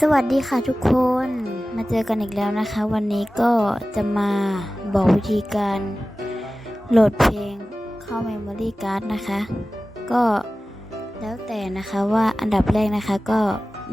สวัสดีค่ะทุกคนมาเจอกันอีกแล้วนะคะ วันนี้ก็จะมาบอกวิธีการโหลดเพลงเข้า Memory Card นะคะ ก็แล้วแต่นะคะว่าอันดับแรกนะคะก็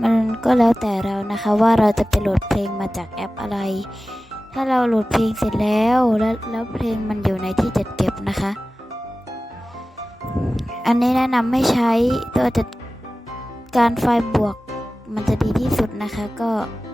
มันก็แล้วแต่เรานะคะว่าเราจะไปโหลดเพลงมาจากแอปอะไร ถ้าเราโหลดเพลงเสร็จแล้วแล้วแล้วเพลงมันอยู่ในที่จัดเก็บนะคะ อันนี้แนะนำไม่ใช้ตัวจัดการไฟล์บวก มันจะดีที่สุดนะคะ ก็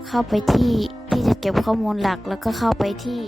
เข้าไปที่ที่จะเก็บข้อมูลหลักแล้วก็เข้าไปที่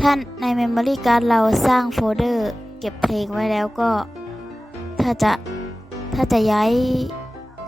ท่านใน Memory Card เราสร้างโฟลเดอร์เก็บเพลงไว้แล้วก็ ถ้าจะถ้าจะย้าย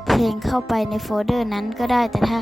เพลงเข้าไปในโฟลเดอร์นั้นก็ได้แต่ถ้า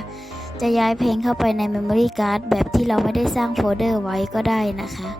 จะย้ายเพลงเข้าไปใน Memory Card แบบที่เราไม่ได้สร้างโฟลเดอร์ไว้ก็ได้นะคะ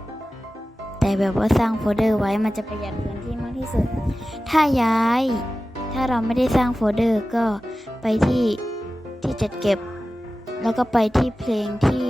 แต่แบบว่าสร้างโฟลเดอร์ไว้มันจะประหยัดพื้นที่มากที่สุด ถ้าย้าย ถ้าเราไม่ได้สร้างโฟลเดอร์ก็ไปที่ที่จัดเก็บ แล้วก็ไปที่เพลงที่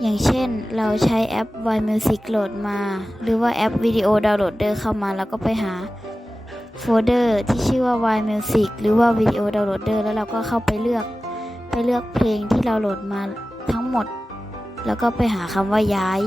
อย่างเช่นเราใช้แอป Y Music โหลดมา หรือว่าแอปวิดีโอดาวน์โหลดเดอร์เข้ามาแล้วก็ไปหาโฟลเดอร์ที่ชื่อว่า Y Music หรือว่าวิดีโอดาวน์โหลดเดอร์แล้วเราก็เข้าไปเลือก ไปเลือกเพลงที่เราโหลดมาทั้งหมด แล้วก็ไปหาคำว่าย้าย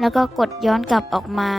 แล้วก็กดย้อนกลับออกมา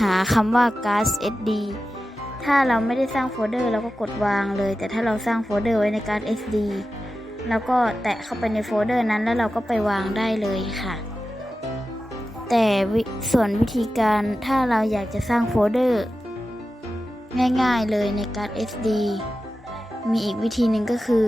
หาคำว่า gas sd ถ้าเราไม่ได้สร้างโฟลเดอร์เราก็กดวางเลย แต่ถ้าเราสร้างโฟลเดอร์ไว้ในการ SD แล้วก็แตะเข้าไปในโฟลเดอร์นั้นแล้วเราก็ไปวางได้เลยค่ะ แต่ส่วนวิธีการถ้าเราอยากจะสร้างโฟลเดอร์ง่ายๆเลยในการ SD มีอีกวิธีหนึ่งก็คือ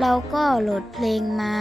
เราก็โหลดเพลงมา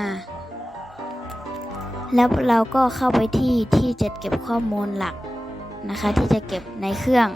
แล้วเราก็เข้าไปที่ที่จะเก็บข้อมูลหลักนะคะ ที่จะเก็บในเครื่อง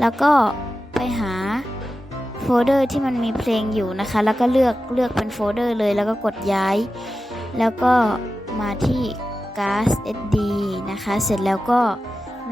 แล้วก็ไปหาโฟลเดอร์ที่มันมีเพลงอยู่นะคะ แล้วก็เลือกเลือกเป็นโฟลเดอร์เลยแล้วก็กดย้าย แล้วก็มาที่ gas sd นะคะ เสร็จแล้วก็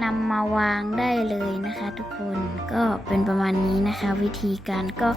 นำมาวางได้เลยนะคะ ทุกคนก็เป็นประมาณนี้นะคะ วิธีการก็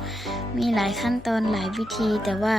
มีหลายขั้นตอนหลายวิธีแต่ว่า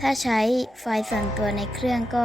ถ้าใช้ไฟล์ส่วนตัวในเครื่องก็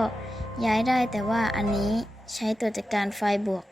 ย้ายได้แต่ว่าอันนี้ ใช้ตัวจัดการไฟบวก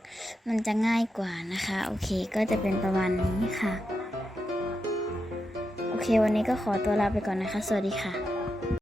มันจะง่ายกว่านะคะ โอเคก็จะเป็นประมาณนี้ค่ะ โอเค วันนี้ก็ขอตัวลาไปก่อนนะคะ สวัสดีค่ะ